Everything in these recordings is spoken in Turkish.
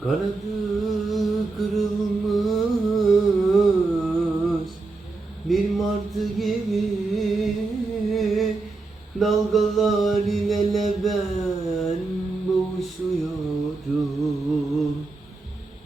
Kanadı kırılmış bir martı gibi Dalgalar ile ben boğuşuyorum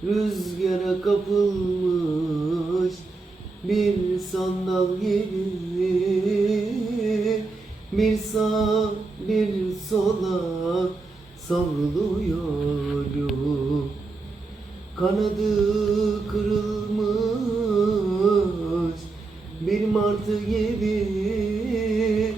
Rüzgara kapılmış bir sandal gibi Bir sağa bir sola savruluyorum. Kanadı kırılmış bir martı gibi.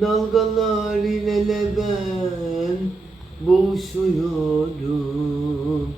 Dalgalar ile ben boğuşuyorum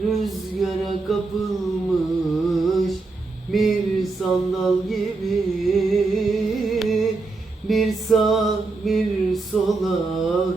Rüzgara kapılmış bir sandal gibi. Bir sağ bir sola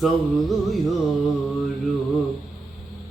savruluyorum.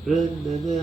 Rendene